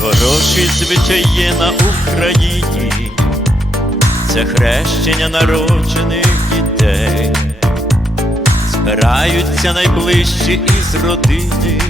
Хороший звичай є на Україні, це хрещення народжених дітей, збираються найближчі із родини,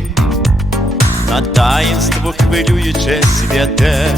на таїнство хвилююче святе,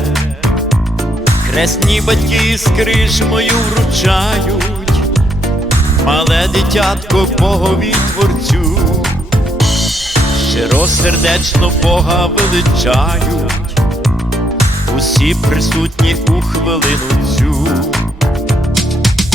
хресні батьки з крижмою вручають, мале дитятко Богові творцю. Щиросердечно Бога величають, усі присутні у хвилину цю,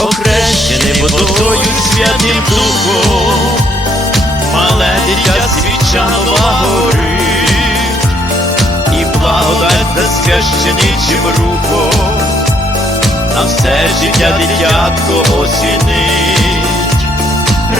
охрещений водою святим духом, мале дитя свіча нова горить, і благодать засвященичим рухом, на все життя дитятко осінить.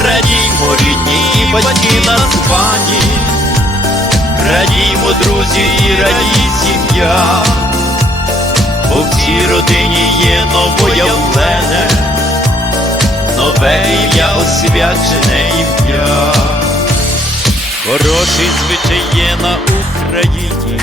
Радіймо, рідні і батьки названі, радіймо, друзі, і радій сім'я, бо в цій родині є новоявлене, нове ім'я освячене ім'я. Хороший звичай є на Україні,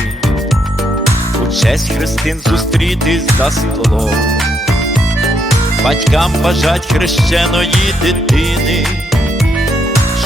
у честь хрестин зустрітись за столом. Батькам бажать хрещеної дитини,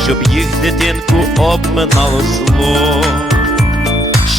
щоб їх дитинку обминало зло,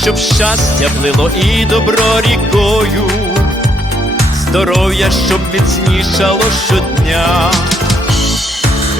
щоб щастя плило і добро рікою, здоров'я, щоб міцнішало щодня,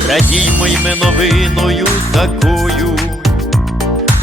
радіймо й ми новиною такою,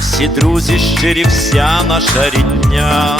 всі друзі щирі, вся наша рідня.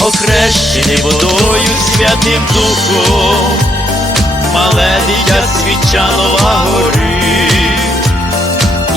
Охрещений водою святим духом, мале дитя свіча нова горить,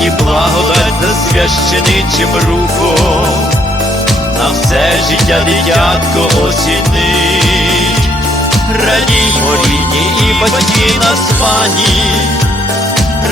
і благодать засвященичим рухом, на все життя дитятко осінить, радіймо рідні і батьки названі,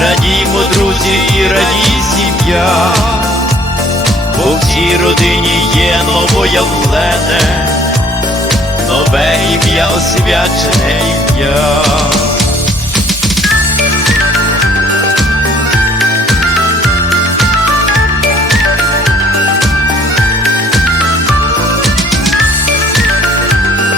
радіймо, друзі, і радій сім'я бо в цій родині є новоявлене, нове ім'я освячене ім'я.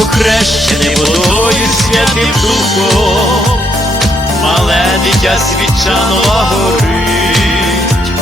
Охрещений водою святим духом, мале дитя свіча горить,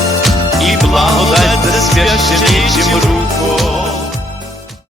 і благодать засвященичим рухом.